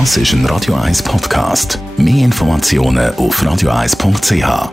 Das ist ein Radio 1 Podcast. Mehr Informationen auf radio1.ch.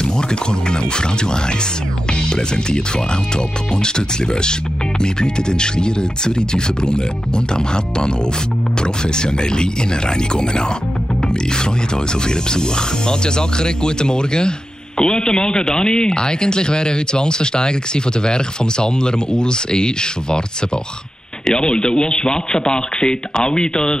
Die Morgenkolumne auf Radio 1. Präsentiert von Autop und Stützliwösch. Wir bieten den Schlieren Zürich-Tüfenbrunnen und am Hauptbahnhof professionelle Innenreinigungen an. Wir freuen uns auf Ihren Besuch. Matthias Ackeret, guten Morgen. Guten Morgen, Dani. Eigentlich wäre er heute Zwangsversteiger gewesen von der Werk vom Sammler Urs E. Schwarzenbach. Jawohl, der Urs Schwarzenbach sieht auch wieder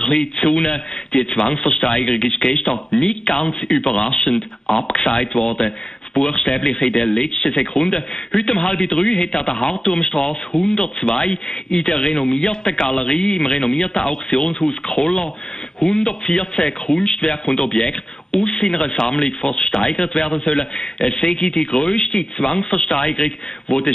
ein bisschen die Sonne. Die Zwangsversteigerung ist gestern nicht ganz überraschend abgesagt worden buchstäblich in der letzten Sekunde. Heute um halb drei hat an der Harturmstraße 102 in der renommierten Galerie, im renommierten Auktionshaus Koller 114 Kunstwerke und Objekte aus seiner Sammlung versteigert werden sollen. Es sei die grösste Zwangsversteigerung, die der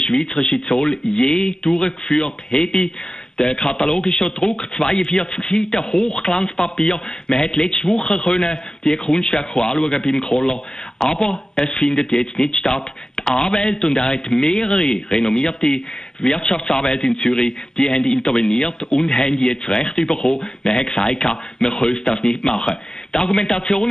schweizerische Zoll je durchgeführt hätte. Der Katalog ist schon gedruckt, 42 Seiten, Hochglanzpapier. Man hat letzte Woche können die Kunstwerke anschauen beim Koller. Aber es findet jetzt nicht statt. Die Anwälte, und er hat mehrere renommierte Wirtschaftsanwälte in Zürich, die haben interveniert und haben jetzt Recht bekommen. Man hat gesagt, man könnte das nicht machen. Die Argumentation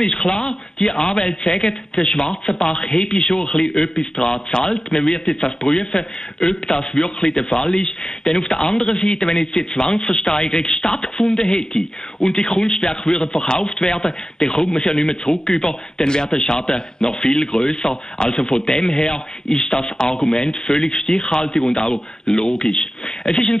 ist klar. Die Anwälte sagen, der Schwarzenbach habe schon ein bisschen etwas daran gezahlt. Man wird jetzt das prüfen, ob das wirklich der Fall ist. Denn auf der anderen Seite, wenn jetzt die Zwangsversteigerung stattgefunden hätte und die Kunstwerke würden verkauft werden, dann kommt man sie ja nicht mehr zurück über, dann wäre der Schaden noch viel größer. Also von dem her ist das Argument völlig stichhaltig und auch logisch. Es ist ein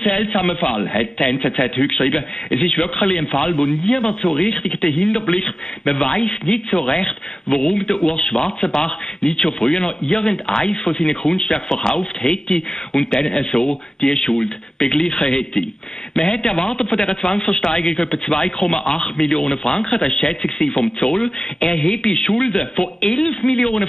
seltsamer Fall, hat die NZZ heute geschrieben. Es ist wirklich ein Fall, wo niemand so richtig dahinter blickt. Man weiß nicht so recht, warum der Urs Schwarzenbach nicht schon früher noch irgendeins von seinen Kunstwerken verkauft hätte und dann so die Schuld beglichen hätte. Man hätte erwartet von dieser Zwangsversteigerung etwa 2,8 Millionen Franken. Das ist Schätzung vom Zoll. Er hebe Schulden von 11 Millionen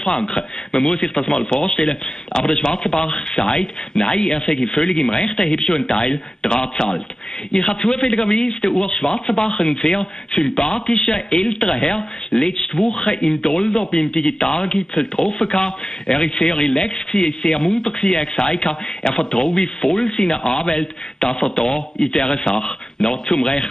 Franken. Man muss sich das mal vorstellen. Aber der Schwarzenbach sagt, nein, er sei völlig im Recht, er schon einen Teil dran gezahlt. Ich habe zufälligerweise den Urs Schwarzenbach, einen sehr sympathischen, älteren Herr, letzte Woche in Dolder beim Digitalgipfel getroffen gehabt. Er ist sehr relaxed gewesen, ist sehr munter gewesen. Er hat gesagt, er vertraue voll seinen Anwälten, dass er da in dieser Sache noch zum Recht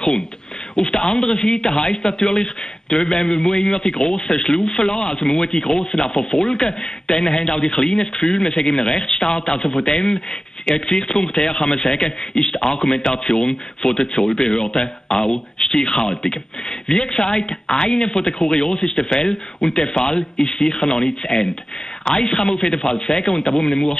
kommt. Auf der anderen Seite heißt natürlich, man muss immer die Grossen schlaufen lassen, also man muss die Grossen auch verfolgen, dann haben auch die Kleinen das Gefühl, man sei in Rechtsstaat, also von dem Gesichtspunkt her kann man sagen, ist die Argumentation von der Zollbehörde auch stichhaltig. Wie gesagt, einer der kuriosesten Fälle und der Fall ist sicher noch nicht zu Ende. Eins kann man auf jeden Fall sagen und da muss man Urs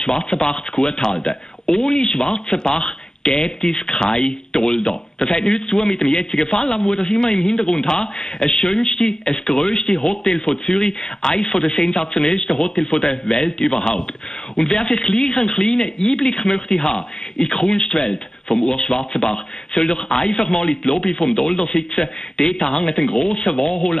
Schwarzenbach zu gut halten. Ohne Schwarzenbach gibt es kein Dolder. Das hat nichts zu tun mit dem jetzigen Fall, aber wo das immer im Hintergrund haben. Das schönste, das grösste Hotel von Zürich, eines der sensationellsten Hotels der Welt überhaupt. Und wer sich gleich einen kleinen Einblick möchte haben in die Kunstwelt vom Urs Schwarzenbach, soll doch einfach mal in die Lobby vom Dolder sitzen. Dort hängt ein grosser Warhol,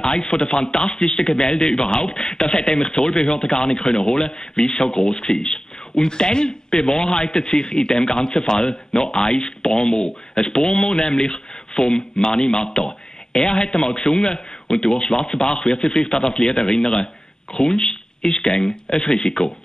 eines der fantastischsten Gemälde überhaupt. Das hat nämlich die Zollbehörde gar nicht können holen, wie es so groß war. Und dann bewahrheitet sich in dem ganzen Fall noch ein Bonmot. Ein Bonmot nämlich vom Mani Matter. Er hat einmal gesungen und durch Schwarzenbach wird sich vielleicht an das Lied erinnern. Kunst ist gäng ein Risiko.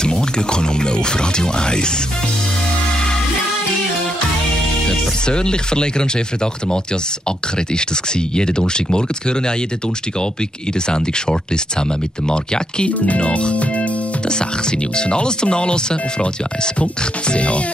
Die Morgenkolumne auf Radio 1. Der persönliche Verleger und Chefredakteur Matthias Ackeret ist das gewesen. Jeden Donnerstagmorgen zu hören, auch jeden Donnerstagabend in der Sendung Shortlist zusammen mit dem Mark Jäcki nach den 6 News. Und alles zum Nachlesen auf radio1.ch.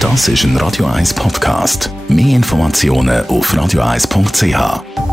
Das ist ein Radio 1 Podcast. Mehr Informationen auf radio1.ch.